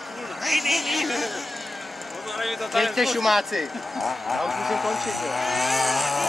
kurna. Ne, ne, ne. Jeďte šumáci. Já už musím končit. Jo. Ah.